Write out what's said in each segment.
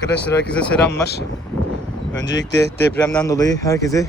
Arkadaşlar herkese selamlar. Öncelikle depremden dolayı herkese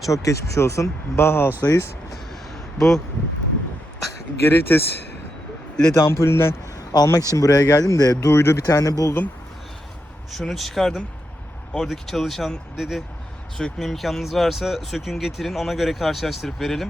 çok geçmiş olsun. Bauhaus'tayız. Bu geri led ampulünden almak için buraya geldim de duydu bir tane buldum. Şunu çıkardım. Oradaki çalışan dedi sökme imkanınız varsa sökün getirin ona göre karşılaştırıp verelim.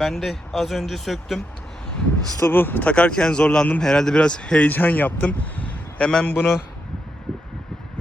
Ben de az önce söktüm. Stopu takarken zorlandım. Herhalde biraz heyecan yaptım. Hemen bunu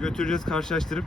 götüreceğiz karşılaştırıp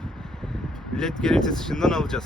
led geri vites ışığından alacağız.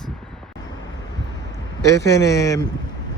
Efendim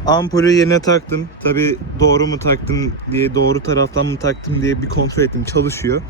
ampulü yerine taktım. Tabi doğru mu taktım diye doğru taraftan mı taktım diye bir kontrol ettim. Çalışıyor.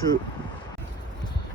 Şu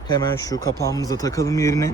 hemen şu kapağımızı da takalım yerine.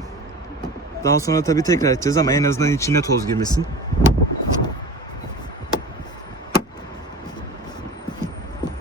Daha sonra tabi tekrar edeceğiz ama en azından içine toz girmesin.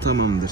Tamamdır.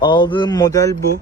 Aldığım model bu.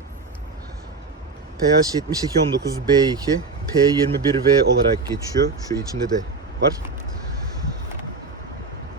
PH7219B2 P21V olarak geçiyor. Şu içinde de var.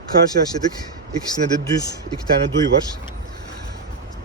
Karşılaştırdık. İkisinde de düz iki tane duy var.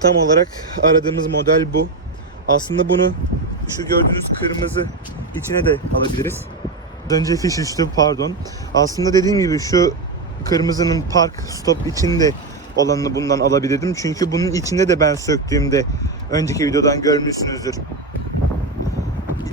Tam olarak aradığımız model bu. Aslında bunu şu gördüğünüz kırmızı içine de alabiliriz. Önce fiş düştü pardon. Aslında dediğim gibi şu kırmızının park stop içinde olanını bundan alabilirdim. Çünkü bunun içinde de ben söktüğümde önceki videodan görmüşsünüzdür.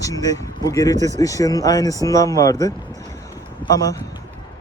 İçinde bu geri vites ışığının aynısından vardı. Ama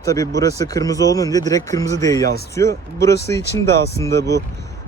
tabi burası kırmızı olunca direkt kırmızı diye yansıtıyor. Burası için de aslında bu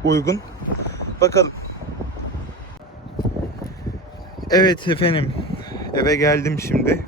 uygun. Bakalım. Evet efendim. Eve geldim şimdi.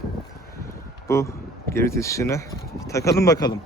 Bu geri vites ışığını takalım bakalım.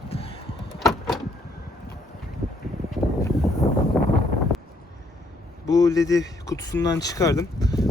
Bu ledi kutusundan çıkardım.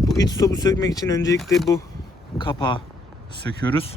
Bu iç stopu sökmek için öncelikle bu kapağı söküyoruz.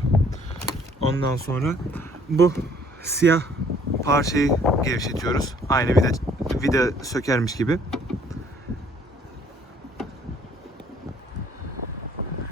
Ondan sonra bu siyah parçayı gevşetiyoruz. Aynı vida, vida sökermiş gibi.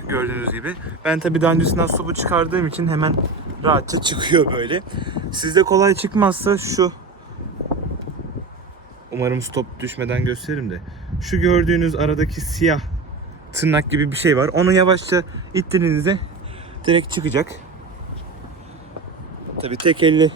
Gördüğünüz gibi. Ben tabi daha öncesinden stopu çıkardığım için hemen rahatça çıkıyor böyle. Sizde kolay çıkmazsa şu Umarım stop düşmeden gösteririm de. Şu gördüğünüz aradaki siyah tırnak gibi bir şey var. Onu yavaşça ittiğinizde direkt çıkacak. Tabi tek elle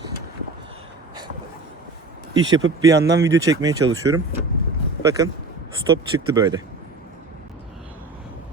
iş yapıp bir yandan video çekmeye çalışıyorum. Bakın stop çıktı böyle.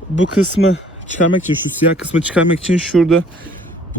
Bu kısmı çıkarmak için şu siyah kısmı çıkarmak için şurada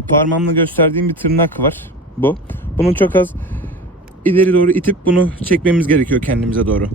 parmağımla gösterdiğim bir tırnak var. Bu. Bunun çok az ileri doğru itip bunu çekmemiz gerekiyor kendimize doğru.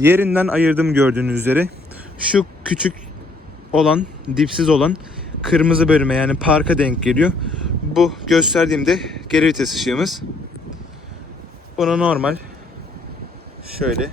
Yerinden ayırdım gördüğünüz üzere. Şu küçük olan, dipsiz olan kırmızı bölüme yani parka denk geliyor. Bu gösterdiğimde geri vites ışığımız. Bunu normal şöyle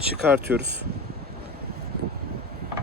çıkartıyoruz.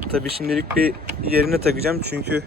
Tabi şimdilik bir yerine takacağım çünkü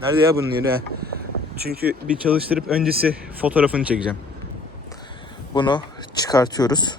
nerede ya bunun yeri? Çünkü bir çalıştırıp öncesi fotoğrafını çekeceğim. Bunu çıkartıyoruz.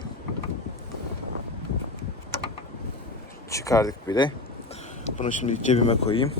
Çıkardık bile. Bunu şimdi cebime koyayım.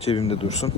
Cebimde dursun.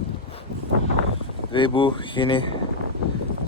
Ve bu yeni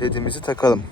ledimizi takalım.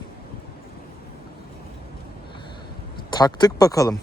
Taktık bakalım.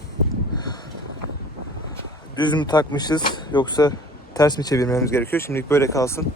Düz mü takmışız yoksa ters mi çevirmemiz gerekiyor? Şimdilik böyle kalsın.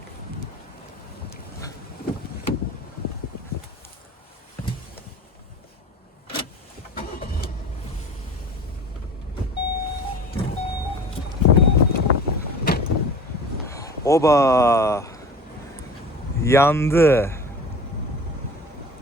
Yandı.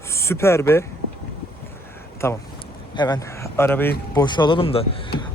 Süper be. Tamam. Hemen arabayı boşa alalım da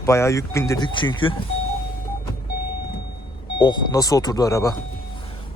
bayağı yük bindirdik çünkü. Oh nasıl oturdu araba.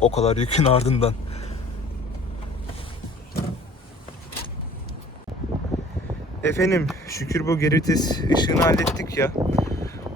O kadar yükün ardından. Efendim şükür bu geri vites ışığını hallettik ya.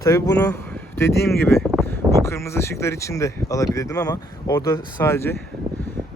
Tabi bunu dediğim gibi bu kırmızı ışıklar için de alabilirdim ama orada sadece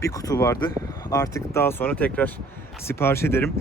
bir kutu vardı. Artık daha sonra tekrar sipariş ederim.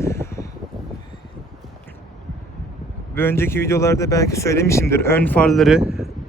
Bir önceki videolarda belki söylemişimdir. Ön farları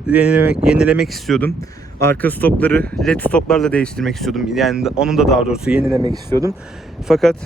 yenilemek, yenilemek istiyordum. Arka stopları led stoplarla değiştirmek istiyordum. Yani onun da daha doğrusu yenilemek istiyordum. Fakat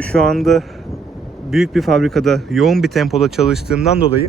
şu anda büyük bir fabrikada yoğun bir tempoda çalıştığımdan dolayı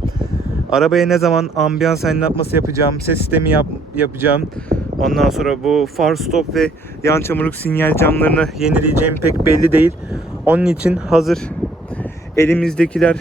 Arabaya ne zaman ambiyans aydınlatması yapacağım, ses sistemi yap- yapacağım. Ondan sonra bu far stop ve yan çamurluk sinyal camlarını yenileyeceğim pek belli değil. Onun için hazır elimizdekiler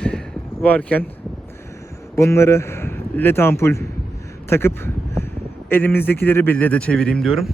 varken bunları led ampul takıp elimizdekileri bir led'e çevireyim diyorum.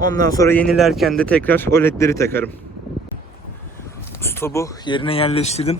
Ondan sonra yenilerken de tekrar o ledleri takarım. Stopu yerine yerleştirdim.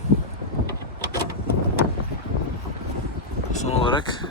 Son olarak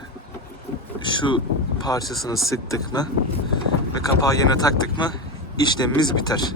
şu parçasını sıktık mı ve kapağı yerine taktık mı işlemimiz biter.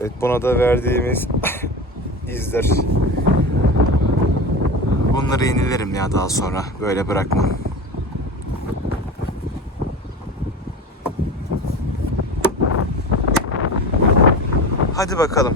Evet buna da verdiğimiz izler. Bunları yenilerim ya daha sonra. Böyle bırakmam. Hadi bakalım.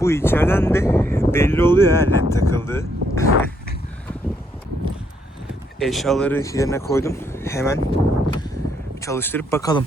Bu içeriden de belli oluyor ha led takıldığı. Eşyaları yerine koydum. Hemen çalıştırıp bakalım.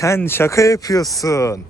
Sen şaka yapıyorsun.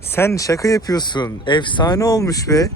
Sen şaka yapıyorsun. Efsane olmuş be.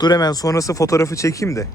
Dur hemen sonrası fotoğrafı çekeyim de.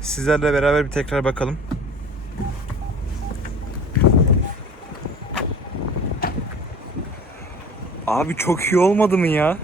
Sizlerle beraber bir tekrar bakalım. Abi çok iyi olmadı mı ya?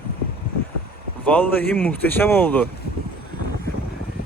Vallahi muhteşem oldu.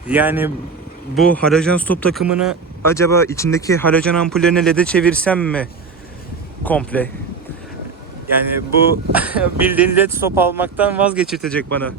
Yani bu halojen stop takımını acaba içindeki halojen ampullerini LED'e çevirsem mi? Komple. Yani bu bildiğin LED stop almaktan vazgeçirtecek bana.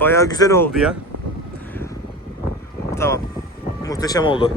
Baya güzel oldu ya. Tamam. Muhteşem oldu.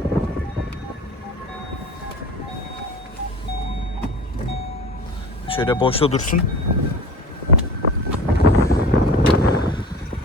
Şöyle boşta dursun.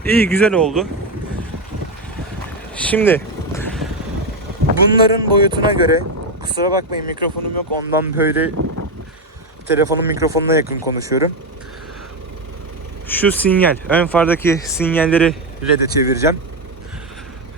İyi güzel oldu. Şimdi bunların boyutuna göre kusura bakmayın mikrofonum yok ondan böyle telefonun mikrofonuna yakın konuşuyorum. Şu sinyal, ön fardaki sinyalleri LED'e çevireceğim.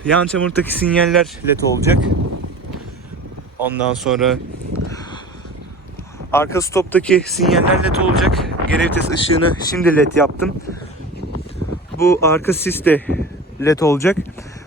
Yan çamurtaki sinyaller LED olacak. Ondan sonra arka stoptaki sinyaller LED olacak. Geri vites ışığını şimdi LED yaptım. Bu arka sis de LED olacak.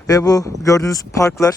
Ve bu gördüğünüz parklar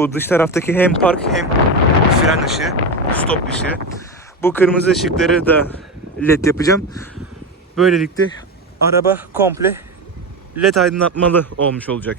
bu dış taraftaki hem park hem fren ışığı, stop ışığı. Bu kırmızı ışıkları da LED yapacağım. Böylelikle araba komple LED aydınlatmalı olmuş olacak.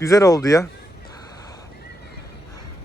Güzel oldu ya.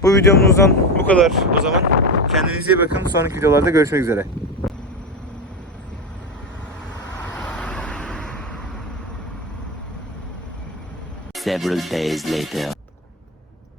Bu videomuzdan bu kadar o zaman. Kendinize iyi bakın. Sonraki videolarda görüşmek üzere. Several days later.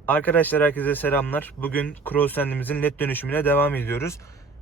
Arkadaşlar herkese selamlar. Bugün Crossen'imizin led dönüşümüne devam ediyoruz.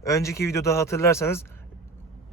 Önceki videoda hatırlarsanız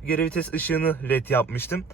geri vites ışığını led yapmıştım.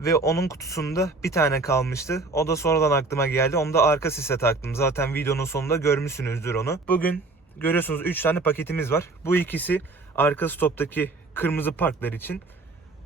Ve onun kutusunda bir tane kalmıştı. O da sonradan aklıma geldi. Onu da arka sise taktım. Zaten videonun sonunda görmüşsünüzdür onu. Bugün görüyorsunuz 3 tane paketimiz var. Bu ikisi arka stoptaki kırmızı parklar için.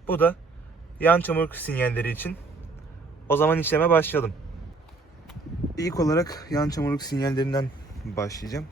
Bu da yan çamurluk sinyalleri için. O zaman işleme başlayalım. İlk olarak yan çamurluk sinyallerinden başlayacağım.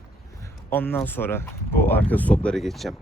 Ondan sonra bu arka stoplara geçeceğim.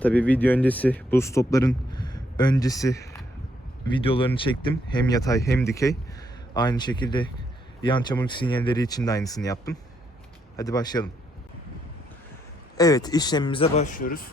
Tabi video öncesi bu stopların öncesi videolarını çektim. Hem yatay hem dikey. Aynı şekilde yan çamurluk sinyalleri için de aynısını yaptım. Hadi başlayalım. Evet işlemimize başlıyoruz.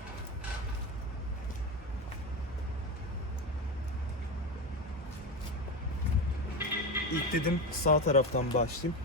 İlk dedim sağ taraftan başlayayım.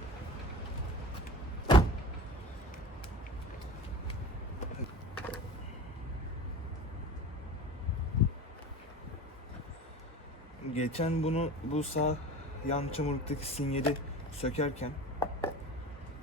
Geçen bunu bu sağ yan çamurluktaki sinyali sökerken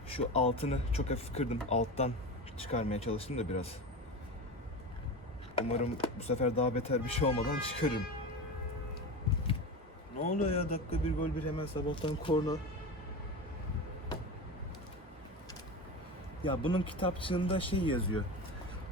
şu altını çok hafif kırdım. Alttan çıkarmaya çalıştım da biraz. Umarım bu sefer daha beter bir şey olmadan çıkarırım. Ne oluyor ya dakika bir gol bir hemen sabahtan korna. Ya bunun kitapçığında şey yazıyor.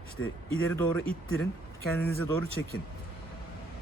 İşte ileri doğru ittirin, kendinize doğru çekin.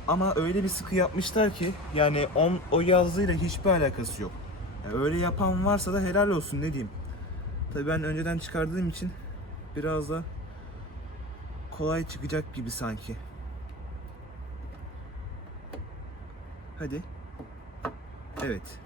Ama öyle bir sıkı yapmışlar ki yani on, o yazdığıyla hiçbir alakası yok. Yani öyle yapan varsa da helal olsun ne diyeyim. Tabii ben önceden çıkardığım için biraz da kolay çıkacak gibi sanki. Hadi. Evet.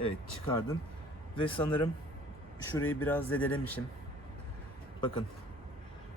Evet çıkardım. Ve sanırım şurayı biraz zedelemişim. Bakın.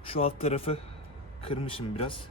Şu alt tarafı kırmışım biraz.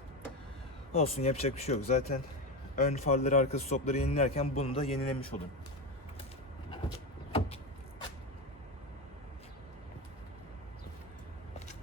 Olsun yapacak bir şey yok. Zaten ön farları arka stopları yenilerken bunu da yenilemiş olurum.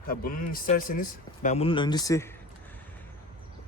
Ha bunun isterseniz ben bunun öncesi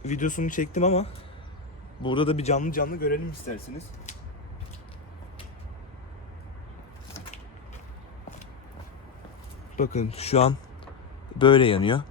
videosunu çektim ama burada da bir canlı canlı görelim isterseniz. Bakın şu an böyle yanıyor.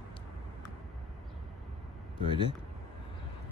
Böyle.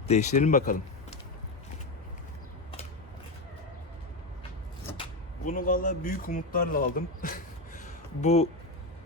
Değiştirelim bakalım. Bunu valla büyük umutlarla aldım. Bu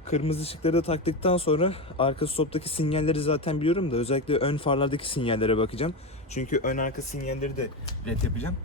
kırmızı ışıkları da taktıktan sonra arka stoptaki sinyalleri zaten biliyorum da özellikle ön farlardaki sinyallere bakacağım. Çünkü ön arka sinyalleri de red yapacağım.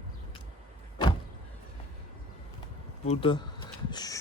Burada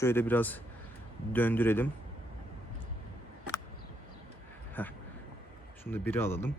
şöyle biraz döndürelim. Heh. Şunu da biri alalım.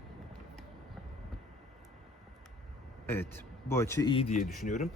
Evet, bu açı iyi diye düşünüyorum.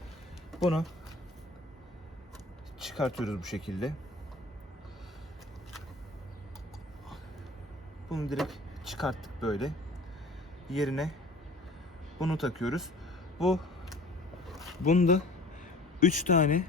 Bunu çıkartıyoruz bu şekilde. Bunu direkt çıkarttık böyle. Yerine bunu takıyoruz. Bu bunda 3 tane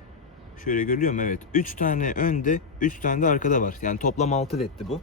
şöyle görüyor mu? Evet. 3 tane önde, 3 tane de arkada var. Yani toplam 6 leddi bu.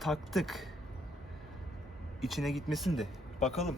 Taktık. İçine gitmesin de bakalım.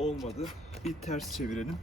Olmadı. Bir ters çevirelim.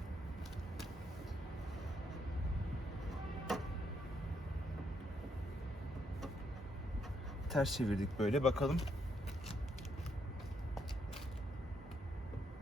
Ters çevirdik böyle bakalım.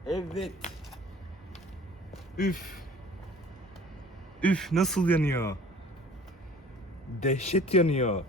Evet. Üf. Üf nasıl yanıyor? Dehşet yanıyor.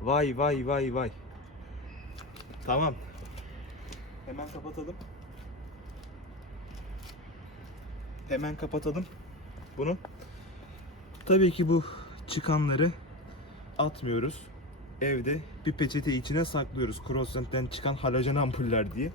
Vay vay vay vay. Tamam. Hemen kapatalım. Hemen kapatalım bunu. Tabii ki bu çıkanları atmıyoruz. Evde bir peçete içine saklıyoruz. Crossland'den çıkan halojen ampuller diye.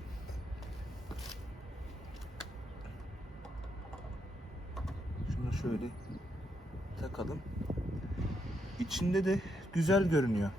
Şunu şöyle takalım. İçinde de güzel görünüyor.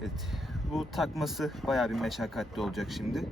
Evet. Bu takması bayağı bir meşakkatli olacak şimdi.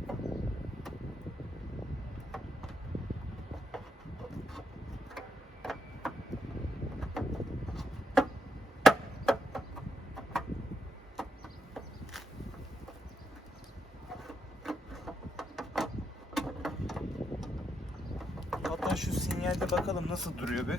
Hatta şu sinyalde bakalım nasıl duruyor bir.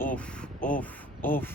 Of of of.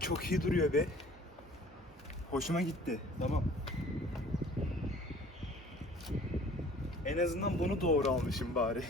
Çok iyi duruyor be. Hoşuma gitti. Tamam. En azından bunu doğru almışım bari.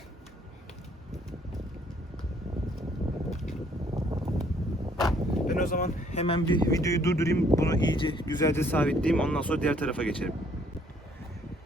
Ben o zaman hemen bir videoyu durdurayım. Bunu iyice güzelce sabitleyeyim. Ondan sonra diğer tarafa geçelim.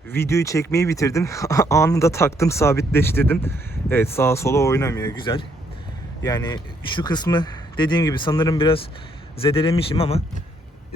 Videoyu çekmeyi bitirdim. Anında taktım, sabitleştirdim. Evet sağa sola oynamıyor. Güzel. Yani şu kısmı dediğim gibi sanırım biraz zedelemişim ama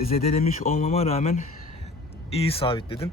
zedelemiş olmama rağmen iyi sabitledim.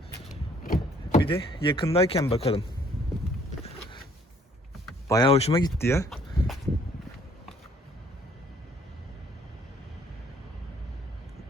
Bir de yakındayken bakalım. Bayağı hoşuma gitti ya.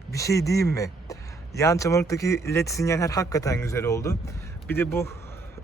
Bir şey diyeyim mi? Yan çamurluktaki led sinyaller hakikaten güzel oldu. Bir de bu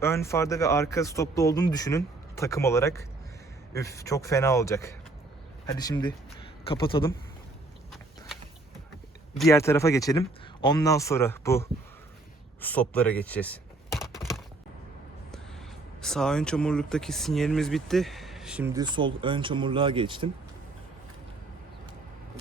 ön farda ve arka stoplu olduğunu düşünün takım olarak. Üf çok fena olacak. Hadi şimdi kapatalım. Diğer tarafa geçelim. Ondan sonra bu stoplara geçeceğiz. Sağ ön çamurluktaki sinyalimiz bitti. Şimdi sol ön çamurluğa geçtim.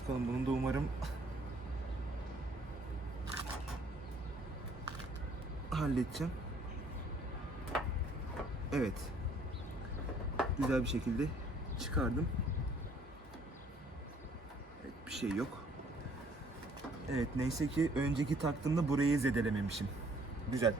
Bakalım bunu da umarım halledeceğim. Evet. Güzel bir şekilde çıkardım. Evet, bir şey yok. Evet neyse ki önceki taktığımda burayı zedelememişim. Güzel.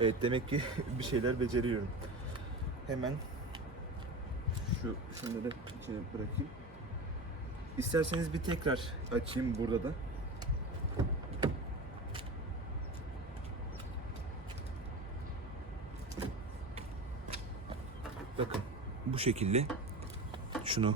Evet demek ki bir şeyler beceriyorum. Hemen şu da içine bırakayım. İsterseniz bir tekrar açayım burada da. Bakın bu şekilde şunu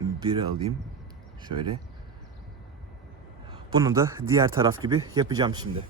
biri alayım şöyle. Bunu da diğer taraf gibi yapacağım şimdi.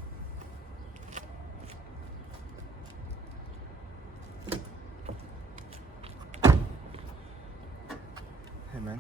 Hemen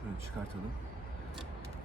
şunu çıkartalım.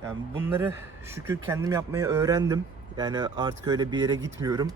Yani bunları şükür kendim yapmayı öğrendim. Yani artık öyle bir yere gitmiyorum.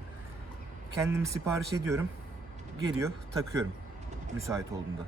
Kendim sipariş ediyorum. Geliyor, takıyorum. Müsait olduğunda.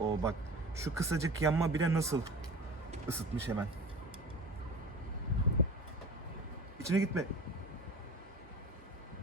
O bak şu kısacık yanma bile nasıl ısıtmış hemen. İçine gitme.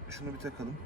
Şunu bir takalım.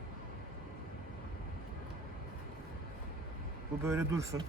Bu böyle dursun.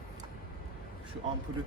Şu ampulü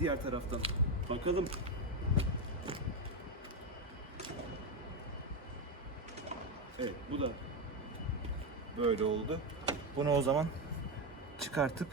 diğer taraftan bakalım. Evet bu da böyle oldu. Bunu o zaman çıkartıp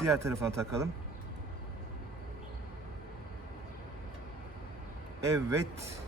diğer tarafına takalım. Evet.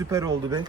Süper oldu be.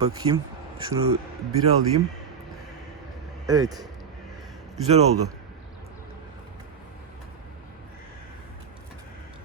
Bakayım. Şunu biri alayım. Evet. Güzel oldu.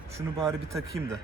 Şunu bari bir takayım da.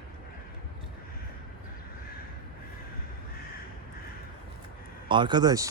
Arkadaş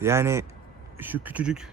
yani şu küçücük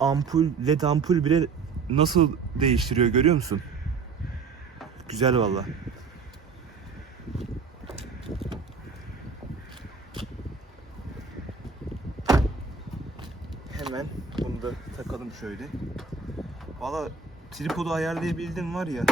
ampul led ampul bile nasıl değiştiriyor görüyor musun? Güzel valla. Hemen da takalım şöyle. Valla tripodu ayarlayabildim var ya.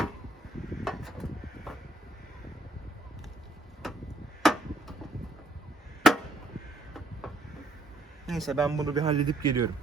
Neyse ben bunu bir halledip geliyorum.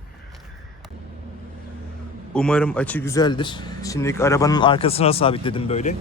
Umarım açı güzeldir. Şimdilik arabanın arkasına sabitledim böyle.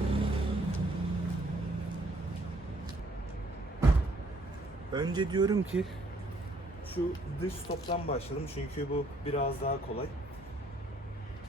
Önce diyorum ki şu dış stoptan başlayalım çünkü bu biraz daha kolay.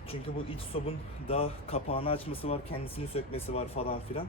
Çünkü bu iç stopun daha kapağını açması var, kendisini sökmesi var falan filan.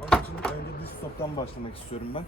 Onun için önce dış stoptan başlamak istiyorum ben.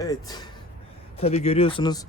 Evet. Tabi görüyorsunuz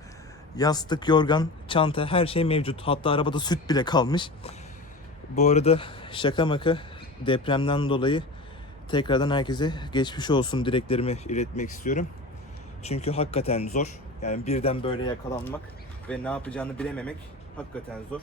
yastık, yorgan, çanta her şey mevcut. Hatta arabada süt bile kalmış. Bu arada şaka maka depremden dolayı tekrardan herkese geçmiş olsun dileklerimi iletmek istiyorum. Çünkü hakikaten zor. Yani birden böyle yakalanmak ve ne yapacağını bilememek hakikaten zor.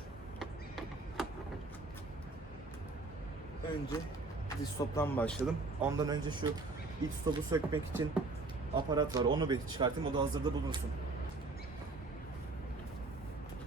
Önce diz stoptan başlayalım. Ondan önce şu iç stopu sökmek için aparat var. Onu bir çıkartayım. O da hazırda bulunsun.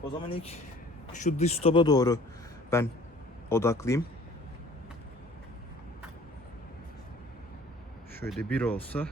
O zaman ilk şu dış stopa doğru ben odaklıyım. Şöyle bir olsa.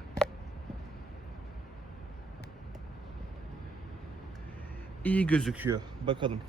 İyi gözüküyor. Bakalım.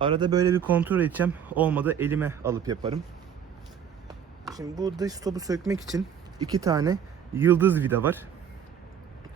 Arada böyle bir kontrol edeceğim. Olmadı elime alıp yaparım. Şimdi bu dış stopu sökmek için iki tane yıldız vida var.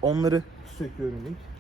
Onları söküyorum ilk.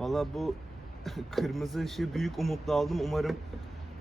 Valla bu kırmızı ışığı büyük umutla aldım. Umarım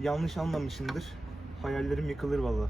yanlış anlamışımdır. Hayallerim yıkılır valla.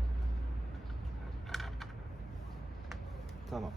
Tamam.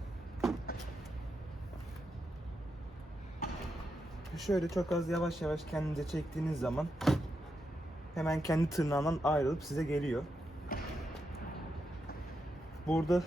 Şöyle çok az yavaş yavaş kendinize çektiğiniz zaman hemen kendi tırnağından ayrılıp size geliyor. Burada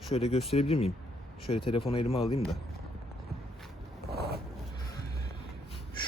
şöyle gösterebilir miyim? Şöyle telefonu elime alayım da.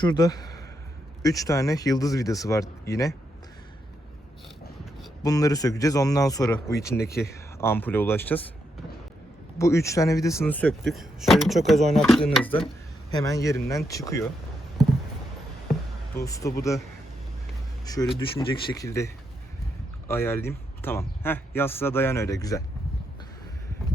Şurada 3 tane yıldız vidası var yine. Bunları sökeceğiz. Ondan sonra bu içindeki ampule ulaşacağız. Bu 3 tane vidasını söktük. Şöyle çok az oynattığınızda hemen yerinden çıkıyor. Bu stopu da şöyle düşmeyecek şekilde ayarlayayım. Tamam. Heh, yastığa dayan öyle güzel.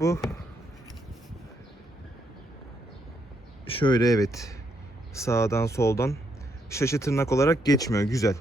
Bu şöyle evet. Sağdan soldan şaşı tırnak olarak geçmiyor. Güzel.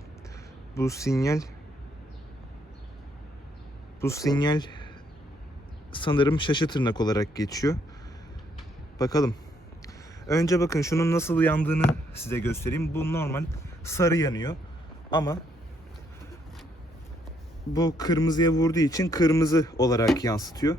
Bu sinyal bu sinyal sanırım şaşı tırnak olarak geçiyor. Bakalım. Önce bakın şunun nasıl yandığını size göstereyim. Bu normal sarı yanıyor. Ama bu kırmızıya vurduğu için kırmızı olarak yansıtıyor.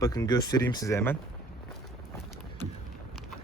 Bakın göstereyim size hemen.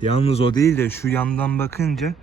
Yalnız o değil de şu yandan bakınca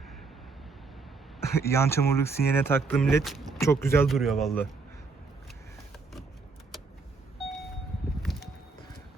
yan çamurluk sinyaline taktığım led çok güzel duruyor vallahi.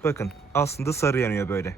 Bakın aslında sarı yanıyor böyle.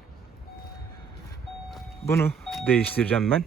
Bunu değiştireceğim ben.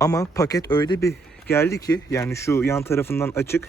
Ama paket öyle bir geldi ki yani şu yan tarafından açık.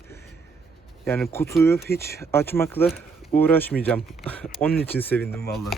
Yani kutuyu hiç açmakla uğraşmayacağım. Onun için sevindim vallahi.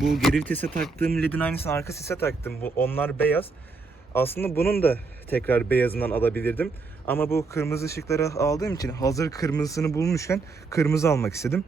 Bu geri vitese taktığım ledin aynısını arka sese taktım. Bu onlar beyaz. Aslında bunun da tekrar beyazından alabilirdim. Ama bu kırmızı ışıkları aldığım için hazır kırmızısını bulmuşken kırmızı almak istedim.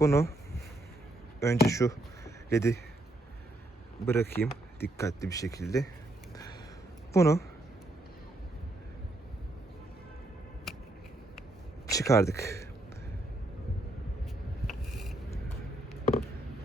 Bunu önce şu ledi bırakayım dikkatli bir şekilde. Bunu çıkardık.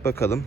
Bakalım.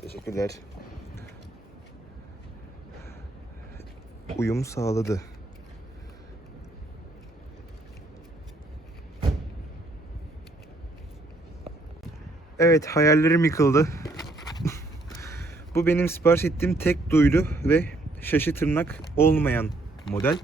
Teşekkürler. Uyum sağladı. Evet hayallerim yıkıldı. Bu benim sipariş ettiğim tek duyulu ve şaşı tırnak olmayan model.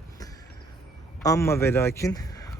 Ama ve lakin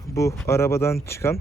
bu arabadan çıkan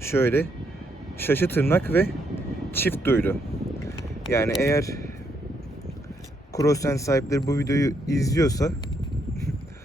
şöyle şaşı tırnak ve çift duyulu. Yani eğer Crossen sahipleri bu videoyu izliyorsa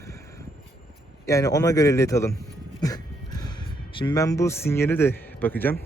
yani ona göre led alın. Şimdi ben bu sinyali de bakacağım.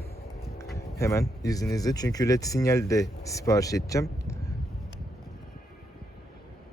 Hemen izninizle. Çünkü led sinyal de sipariş edeceğim.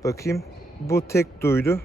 Bakayım. Bu tek duydu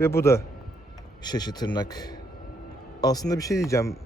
ve bu da şaşı tırnak. Aslında bir şey diyeceğim.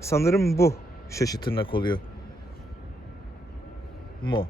Sanırım bu şaşı tırnak oluyor. Mo.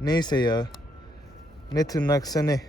Neyse ya. Ne tırnaksa ne.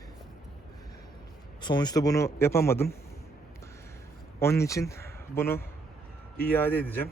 Sonuçta bunu yapamadım. Onun için bunu iade edeceğim.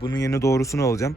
Bunun yerine doğrusunu alacağım.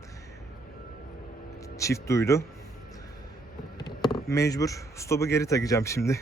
Çift duydu. Mecbur stopu geri takacağım şimdi.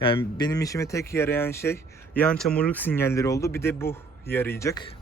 Yani benim işime tek yarayan şey yan çamurluk sinyalleri oldu. Bir de bu yarayacak.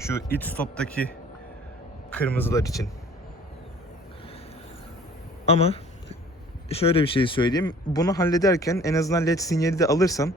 Şu iç stoptaki kırmızılar için. Ama şöyle bir şey söyleyeyim. Bunu hallederken en azından led sinyali de alırsam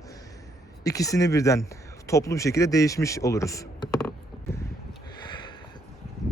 ikisini birden toplu bir şekilde değişmiş oluruz.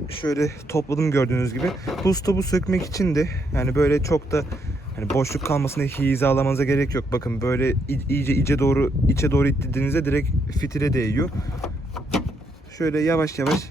Şöyle topladım gördüğünüz gibi. Bu stopu sökmek için de yani böyle çok da hani boşluk kalmasına hizalamanıza gerek yok. Bakın böyle iyice iyice doğru içe doğru ittirdiğinizde direkt fitile değiyor. Şöyle yavaş yavaş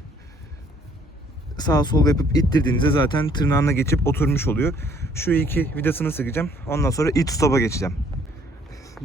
sağ sol yapıp ittirdiğinizde zaten tırnağına geçip oturmuş oluyor. Şu iki vidasını sıkacağım. Ondan sonra iç stopa geçeceğim.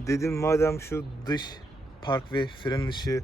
Dedim madem şu dış park ve fren ışığı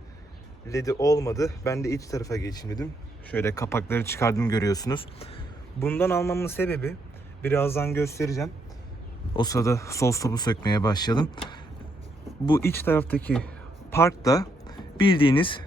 ledi olmadı. Ben de iç tarafa geçeyim dedim. Şöyle kapakları çıkardım görüyorsunuz. Bundan almamın sebebi birazdan göstereceğim. O sırada sol stopu sökmeye başlayalım. Bu iç taraftaki parkta bildiğiniz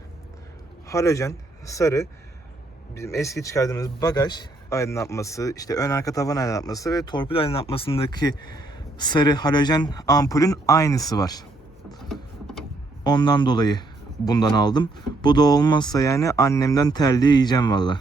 halojen sarı bizim eski çıkardığımız bagaj aydınlatması, işte ön arka tavan aydınlatması ve torpido aydınlatmasındaki sarı halojen ampulün aynısı var. Ondan dolayı bundan aldım. Bu da olmazsa yani annemden terliği yiyeceğim valla.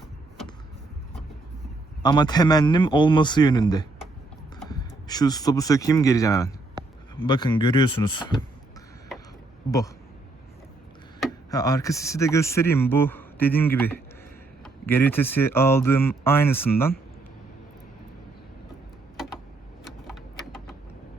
Ama temennim olması yönünde. Şu stopu sökeyim geleceğim hemen. Bakın görüyorsunuz. bu. Ha, arka sisi de göstereyim. Bu dediğim gibi geri vitesi aldığım aynısından.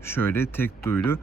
Şöyle tek duyulu.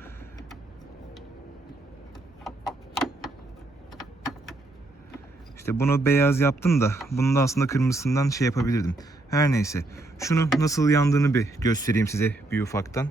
İşte bunu beyaz yaptım da bunu da aslında kırmızısından şey yapabilirdim. Her neyse. Şunu nasıl yandığını bir göstereyim size bir ufaktan.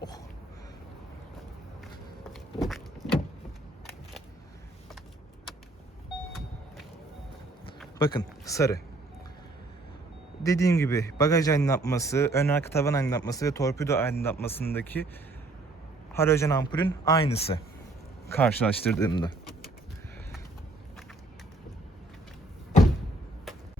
Oh. Bakın sarı. Dediğim gibi bagaj aydınlatması, ön arka tavan aydınlatması ve torpido aydınlatmasındaki halojen ampulün aynısı karşılaştırdığımda.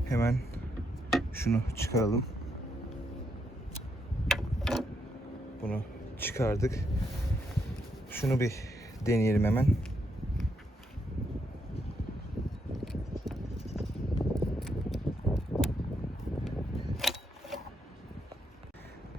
Hemen şunu çıkaralım. Bunu çıkardık. Şunu bir deneyelim hemen.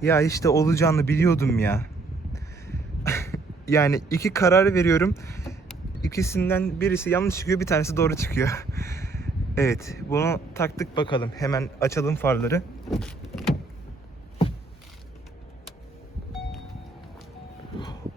Ya işte olacağını biliyordum ya. yani iki karar veriyorum. İkisinden birisi yanlış çıkıyor, bir tanesi doğru çıkıyor. Evet, bunu taktık bakalım. Hemen açalım farları.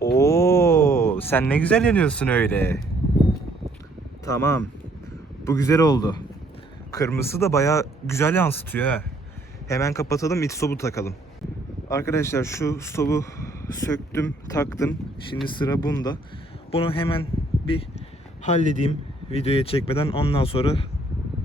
Oo, sen ne güzel yanıyorsun öyle. Tamam. Bu güzel oldu. Kırmızısı da bayağı güzel yansıtıyor ha. Hemen kapatalım, iç stopu takalım. Arkadaşlar şu stopu söktüm, taktım. Şimdi sıra bunda. Bunu hemen bir halledeyim videoya çekmeden. Ondan sonra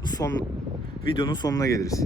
son videonun sonuna geliriz.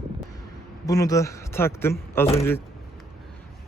Bunu da taktım. Az önce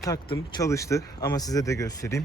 taktım, çalıştı ama size de göstereyim.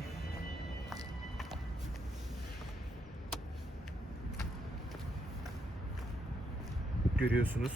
Görüyorsunuz.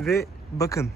Ve bakın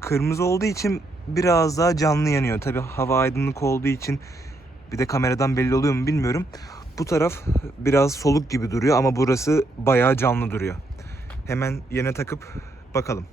kırmızı olduğu için biraz daha canlı yanıyor. Tabi hava aydınlık olduğu için bir de kameradan belli oluyor mu bilmiyorum. Bu taraf biraz soluk gibi duruyor ama burası bayağı canlı duruyor. Hemen yerine takıp bakalım.